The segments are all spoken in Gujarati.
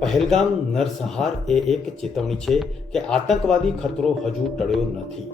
પહેલગામ નરસંહાર એ એક ચેતવણી છે કે આતંકવાદી ખતરો હજુ ટળ્યો નથી.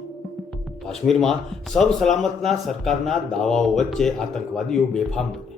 કાશ્મીરમાં સબ સલામતના સરકારના દાવાઓ વચ્ચે આતંકવાદીઓ બેફામ બને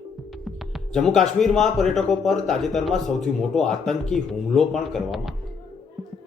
જમ્મુ કાશ્મીરમાં પર્યટકો પર તાજેતરમાં સૌથી મોટો આતંકી હુમલો પણ કરવામાં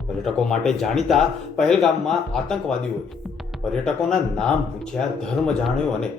પર્યટકો માટે જાણીતા પહેલગામમાં આતંકવાદીઓએ પર્યટકોના નામ પૂછ્યા, ધર્મ જાણ્યો અને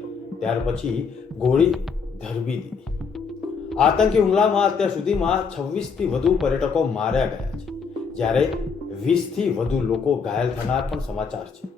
ત્યાર પછી ગોળી ધરબી દીધી. આતંકી હુમલામાં અત્યાર સુધીમાં છવ્વીસથી વધુ પર્યટકો માર્યા ગયા છે. જ્યારે વીસથી વધુ લોકો ઘાયલ થનાર પણ સમાચાર છે.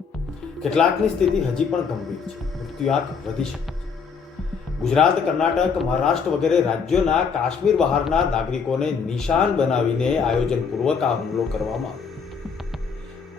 કેટલાકની સ્થિતિ હજી પણ ગંભીર છે. મૃત્યુઆંક વધી શકે છે. ગુજરાત, કર્ણાટક, મહારાષ્ટ્ર વગેરે રાજ્યોના કાશ્મીર બહારના નાગરિકોને નિશાન બનાવીને આયોજનપૂર્વક આ હુમલો કરવામાં આવ્યો.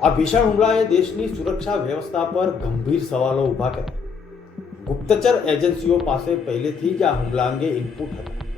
આ ભીષણ હુમલાએ દેશની સુરક્ષા વ્યવસ્થા પર ગંભીર સવાલો ઊભા કર્યા. ગુપ્તચર એજન્સીઓ પાસે પહેલેથી જ આ હુમલા અંગે ઇનપુટ હતા.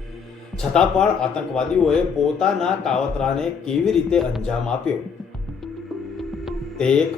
છતાં પણ આતંકવાદીઓએ પોતાના કાવતરાને કેવી રીતે અંજામ આપ્યો? તે એક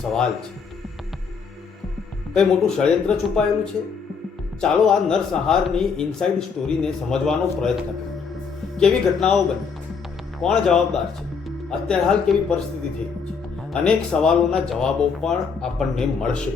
સવાલ છે. કઈ મોટું ષડયંત્ર છુપાયેલું છે? ચાલો આ નરસંહારની ઇનસાઇડ સ્ટોરીને સમજવાનો પ્રયત્ન કરીએ. કેવી ઘટનાઓ બની? કોણ જવાબદાર છે? અત્યારે હાલ કેવી પરિસ્થિતિ થઈ છે? અનેક સવાલોના જવાબો પણ આપણને મળશે.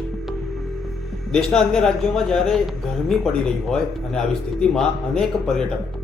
દેશના અન્ય રાજ્યોમાં જ્યારે ગરમી પડી રહી હોય અને આવી સ્થિતિમાં અનેક પર્યટકો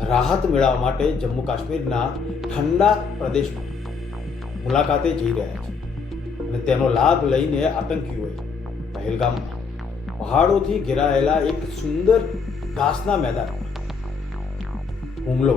રાહત મેળવવા માટે જમ્મુ કાશ્મીરના ઠંડા પ્રદેશમાં મુલાકાતે જઈ રહ્યા છે. અને તેનો લાભ લઈને આતંકીઓએ પહેલગામમાં પહાડોથી ઘેરાયેલા એક સુંદર ઘાસના મેદાનમાં હુમલો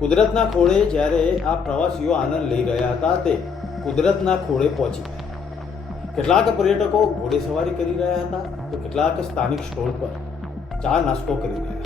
કુદરતના ખોળે જ્યારે આ પ્રવાસીઓ આનંદ લઈ રહ્યા હતા, તે કુદરતના ખોળે પહોંચી ગયા. કેટલાક પર્યટકો ઘોડેસવારી કરી રહ્યા હતા, તો કેટલાક સ્થાનિક સ્ટોલ પર ચા નાસ્તો કરી રહ્યા હતા.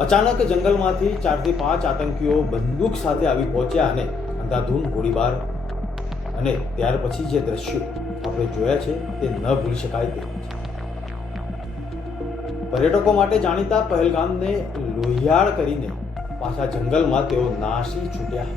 અચાનક જંગલમાંથી ચારથી પાંચ આતંકીઓ બંદૂક સાથે આવી પહોંચ્યા અને અંધાધૂન ગોળીબાર. અને ત્યાર પછી જે દ્રશ્યો આપણે જોયા છે તે ન ભૂલી શકાય તેવા છે. પર્યટકો માટે જાણીતા પહેલગામને લોહિયાળ કરીને પાછા જંગલમાં તેઓ નાસી છૂટ્યા.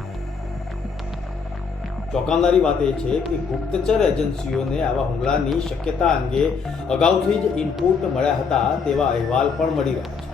ચોંકાવનારી વાત એ છે કે ગુપ્તચર એજન્સીઓને આવા હુમલાની શક્યતા અંગે અગાઉથી જ ઇનપુટ મળ્યા હતા તેવા અહેવાલ પણ મળી રહ્યા છે.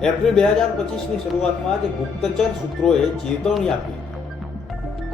એપ્રિલ બે હજાર પચીસની શરૂઆતમાં જ ગુપ્તચર સૂત્રોએ ચેતવણી આપી.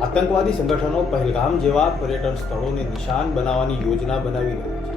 આતંકવાદી સંગઠનો પહેલગામ જેવા પર્યટન સ્થળોને નિશાન બનાવવાની યોજના બનાવી રહ્યા છે.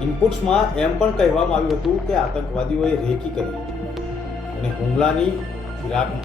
ઇનપુટ્સમાં એમ પણ કહેવામાં આવ્યું હતું કે આતંકવાદીઓએ રેકી કરી અને હુમલાની ફિરાકમાં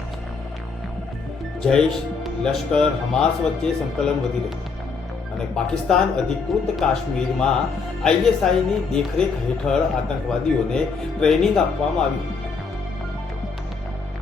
છે જૈશ, લશ્કર, હમાસ વચ્ચે સંકલન વધી રહ્યું અને પાકિસ્તાન અધિકૃત કાશ્મીરમાં આઈએસઆઈની દેખરેખ હેઠળ આતંકવાદીઓને ટ્રેનિંગ આપવામાં આવી.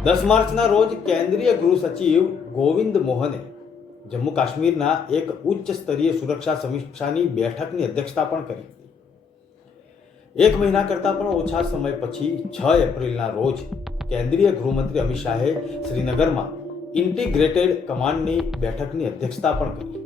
દસ માર્ચના રોજ કેન્દ્રીય ગૃહ સચિવ ગોવિંદ મોહને જમ્મુ કાશ્મીરના એક ઉચ્ચ સ્તરીય સુરક્ષા સમીક્ષાની બેઠકની અધ્યક્ષતા પણ કરી હતી. એક મહિના કરતાં પણ ઓછા સમય પછી છ એપ્રિલના રોજ કેન્દ્રીય ગૃહમંત્રી અમિત શાહે શ્રીનગરમાં ઇન્ટિગ્રેટેડ કમાન્ડની બેઠકની અધ્યક્ષતા પણ કરી.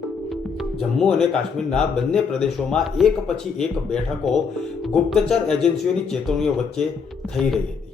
જમ્મુ અને કાશ્મીરના બંને પ્રદેશોમાં એક પછી એક બેઠકો ગુપ્તચર એજન્સીઓની ચેતવણીઓ વચ્ચે થઈ રહી હતી.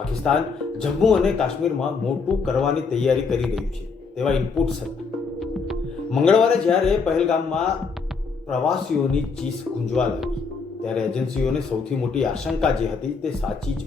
પાકિસ્તાન જમ્મુ અને કાશ્મીરમાં મોટું કરવાની તૈયારી કરી રહ્યું છે, તેવા ઇનપુટ્સ હતા મંગળવારે જ્યારે પહેલગામમાં પ્રવાસીઓની ચીસ ગુંજવા લાગી, ત્યારે એજન્સીઓને સૌથી મોટી આશંકા જે હતી તે સાચી જ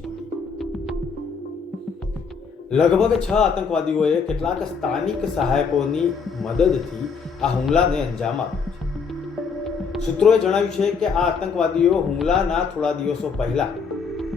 લગભગ છ આતંકવાદીઓએ કેટલાક સ્થાનિક સહાયકોની મદદથી આ હુમલાને અંજામ આપ્યો છે. સૂત્રોએ જણાવ્યું છે કે આ આતંકવાદીઓ હુમલાના થોડા દિવસો પહેલા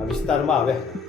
આ વિસ્તારમાં આવ્યા હતા.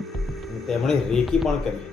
તેમણે રેકી પણ કરી.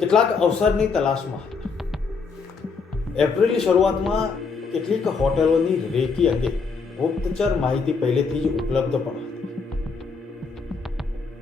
કેટલાક અવસરની તલાશમાં. હતા એપ્રિલની શરૂઆતમાં કેટલીક હોટેલોની રેકી અંગે ગુપ્તચર માહિતી પહેલેથી જ ઉપલબ્ધ પણ હતી.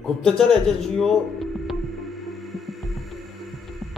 ગુપ્તચર એજન્સીઓ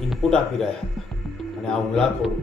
ઇનપુટ આપી રહ્યા હતા અને આ હુમલાખોરો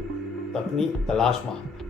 તકની તલાશમાં હતા.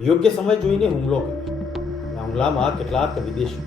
યોગ્ય સમય જોઈને હુમલો કર્યો. હુમલામાં કેટલાક વિદેશીઓ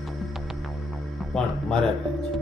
પણ માર્યા ગયા છે.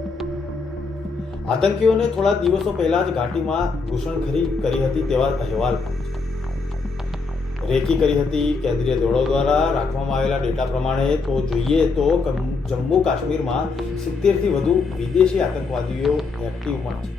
આતંકીઓને થોડા દિવસો પહેલા જ ઘાટીમાં ઘૂસણખરી કરી હતી તેવા અહેવાલ. રેકી કરી હતી કેન્દ્રીય દળો દ્વારા રાખવામાં આવેલા ડેટા પ્રમાણે તો જોઈએ તો જમ્મુ કાશ્મીરમાં સિત્તેરથી વધુ વિદેશી આતંકવાદીઓ એક્ટિવ પણ છે.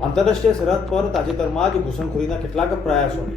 આંતરરાષ્ટ્રીય સરહદ પર તાજેતરમાં જ ઘૂસણખોરીના કેટલાક પ્રયાસોને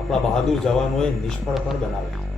આપણા બહાદુર જવાનોએ નિષ્ફળ પણ બનાવ્યા.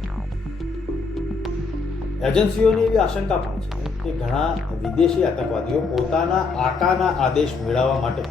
એજન્સીઓની એવી આશંકા પણ છે. કે ઘણા વિદેશી આતંકવાદીઓ પોતાના આકાના આદેશ મેળવવા માટે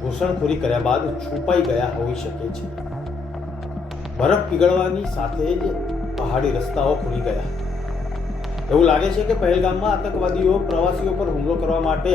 ઘૂસણખોરી કર્યા બાદ છુપાઈ ગયા હોઈ શકે છે. બરફ પીગળવાની સાથે જ પહાડી રસ્તાઓ ખુલી ગયા. એવું લાગે છે કે પહેલગામમાં આતંકવાદીઓ પ્રવાસીઓ પર હુમલો કરવા માટે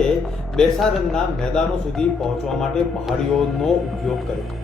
બેસારનના મેદાનો સુધી પહોંચવા માટે પહાડીઓનો ઉપયોગ કર્યો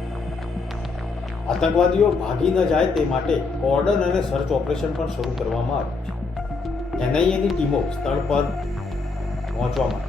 આતંકવાદીઓ ભાગી ન જાય તે માટે કોર્ડન અને સર્ચ ઓપરેશન પણ શરૂ કરવામાં આવ્યું છે. એનઆઈએની ટીમો સ્થળ પર પહોંચવા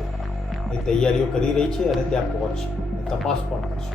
એ તૈયારીઓ કરી રહી છે અને ત્યાં પહોંચશે અને તપાસ પણ કરશે.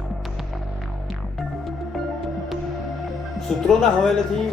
સૂત્રોના હવાલેથી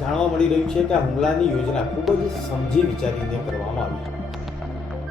જાણવા મળી રહ્યું છે કે આ હુમલાની યોજના ખૂબ જ સમજી વિચારીને કરવામાં આવી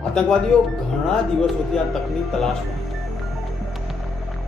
આતંકવાદીઓ ઘણા દિવસોથી આ તકની તલાશમાં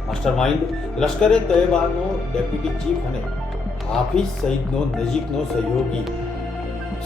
માસ્ટર માઇન્ડ લશ્કરે તયબાનો ડેપ્યુટી ચીફ અને હાફિઝ સઈદનો નજીકનો સહયોગી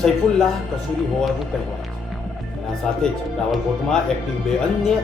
સૈફુલ્લાહ કસૂરી હોવાનું કહેવાય. છે એના સાથે જ રાવલકોટમાં એક્ટિવ બે અન્ય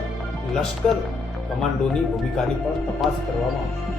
લશ્કર કમાન્ડોની ભૂમિકાની પણ તપાસ કરવામાં આવશે.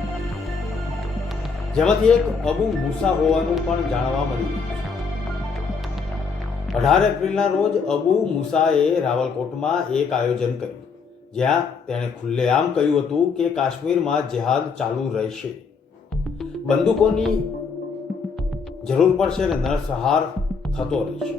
જેમાંથી એક અબુ મુસા હોવાનું પણ જાણવા મળી રહ્યું છે. અઢાર એપ્રિલના રોજ અબુ મુસાએ રાવલકોટમાં એક આયોજન કર્યું, જ્યાં તેણે ખુલ્લેઆમ કહ્યું હતું કે કાશ્મીરમાં જેહાદ ચાલુ રહેશે. બંદૂકોની જરૂર પડશે અને નરસંહાર થતો રહેશે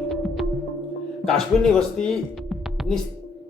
કાશ્મીરની વસ્તીની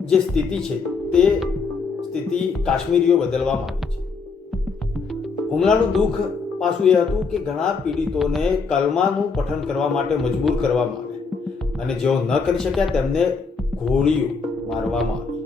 જે સ્થિતિ છે, તે સ્થિતિ કાશ્મીરીઓ બદલવા માંગે છે. હુમલાનું દુઃખ પાછું એ હતું કે ઘણા પીડિતોને કલમાનું પઠન કરવા માટે મજબૂર કરવામાં આવે અને જેઓ ન કરી શક્યા તેમને ગોળીઓ મારવામાં આવી.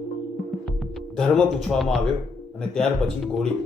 ધર્મ પૂછવામાં આવ્યો અને ત્યાર પછી ગોળી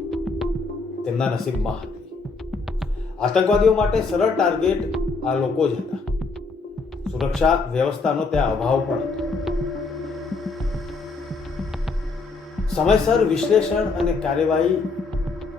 તેમના નસીબમાં હતી. આતંકવાદીઓ માટે સરળ ટાર્ગેટ આ લોકો જ હતા. સુરક્ષા વ્યવસ્થાનો ત્યાં અભાવ પણ હતો. સમયસર વિશ્લેષણ અને કાર્યવાહી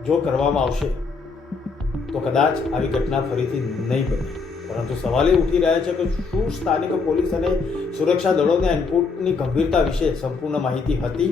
જો કરવામાં આવશે, તો કદાચ આવી ઘટના ફરીથી નહીં બને. પરંતુ સવાલ એ ઉઠી રહ્યા છે કે શું સ્થાનિક પોલીસ અને સુરક્ષા દળોને ઇનપુટની ગંભીરતા વિશે સંપૂર્ણ માહિતી હતી?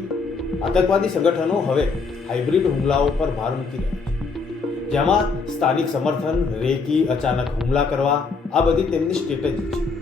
આતંકવાદી સંગઠનો હવે હાઇબ્રિડ હુમલાઓ પર ભાર મૂકી રહ્યા છે. જેમાં સ્થાનિક સમર્થન, રેકી, અચાનક હુમલા કરવા, આ બધી તેમની સ્ટ્રેટેજી છે.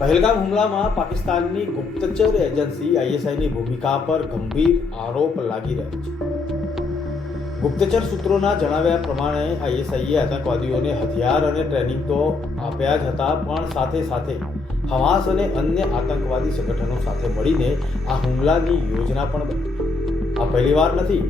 પહેલગામ હુમલામાં પાકિસ્તાનની ગુપ્તચર એજન્સી આઈએસઆઈની ભૂમિકા પર ગંભીર આરોપ લાગી રહ્યા છે. ગુપ્તચર સૂત્રોના જણાવ્યા પ્રમાણે આઈએસઆઈએ આતંકવાદીઓને હથિયાર અને ટ્રેનિંગ તો આપ્યા જ હતા, પણ સાથે સાથે હમાસ અને અન્ય આતંકવાદી સંગઠનો સાથે મળીને આ હુમલાની યોજના પણ બની આ પહેલીવાર નથી,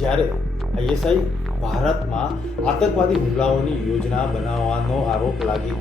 જ્યારે આઈએસઆઈ ભારતમાં આતંકવાદી હુમલાઓની યોજના બનાવવાનો આરોપ લાગી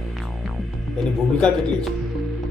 એની ભૂમિકા કેટલી છે?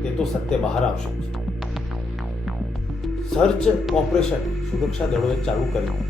તે તો સત્ય બહાર આવશે સર્ચ ઓપરેશન સુરક્ષા દળોએ ચાલુ કર્યું.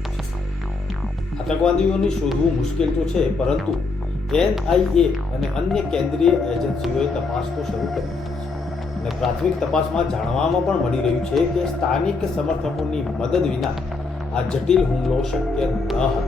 આતંકવાદીઓને શોધવું મુશ્કેલ તો છે, પરંતુ એનઆઈએ અને અન્ય કેન્દ્રીય એજન્સીઓએ તપાસ તો શરૂ કરી અને પ્રાથમિક તપાસમાં જાણવામાં પણ મળી રહ્યું છે કે સ્થાનિક સમર્થકોની મદદ વિના આ જટિલ હુમલો શક્ય ન હતો.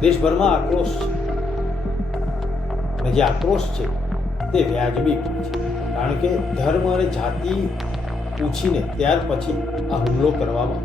દેશભરમાં આક્રોશ છે. અને જે આક્રોશ છે તે વ્યાજબી છે. કારણ કે ધર્મ અને જાતિ પૂછીને ત્યાર પછી આ હુમલો કરવામાં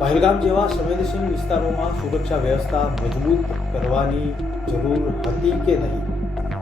પહેલગામ જેવા સંવેદનશીલ વિસ્તારોમાં સુરક્ષા વ્યવસ્થા મજબૂત કરવાની જરૂર હતી કે નહીં,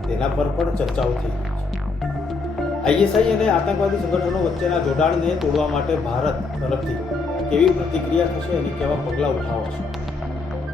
તેના પર પણ ચર્ચાઓ થઈ છે. આઈએસઆઈ અને આતંકવાદી સંગઠનો વચ્ચેના જોડાણને તોડવા માટે ભારત તરફથી કેવી પ્રતિક્રિયા થશે અને કેવા પગલાં ઉઠાવાશે,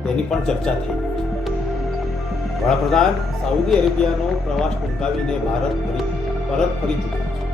તેની પણ ચર્ચા થઈ છે. વડાપ્રધાન સાઉદી અરેબિયાનો પ્રવાસ ટૂંકાવીને ભારત ફરી પરત ફરી ચૂક્યા છે.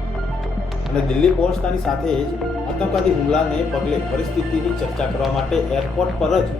અને દિલ્હી પહોંચતાની સાથે જ આતંકવાદી હુમલાને પગલે પરિસ્થિતિની ચર્ચા કરવા માટે એરપોર્ટ પર જ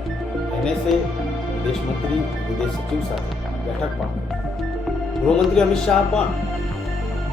એનએસએ વિદેશમંત્રી, વિદેશ સચિવ સાથે બેઠક પણ ગૃહમંત્રી અમિત શાહ પણ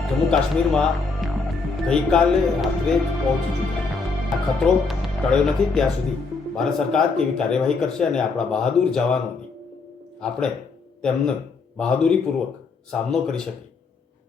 જમ્મુ કાશ્મીરમાં ગઈકાલે રાત્રે જ પહોંચી ચૂક્યા. આ ખતરો ટળ્યો નથી, ત્યાં સુધી ભારત સરકાર કેવી કાર્યવાહી કરશે અને આપણા બહાદુર જવાનોની આપણે તેમને બહાદુરીપૂર્વક સામનો કરી શકે.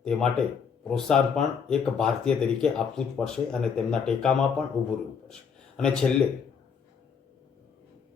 તે માટે પ્રોત્સાહન પણ એક ભારતીય તરીકે આપવું જ પડશે અને તેમના ટેકામાં પણ ઊભું રહેવું પડશે. અને છેલ્લે,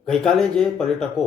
ગઈકાલે જે પર્યટકો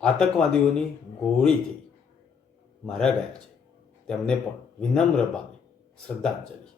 આતંકવાદીઓની ગોળીથી માર્યા ગયા છે, તેમને પણ વિનમ્ર ભાવે શ્રદ્ધાંજલિ.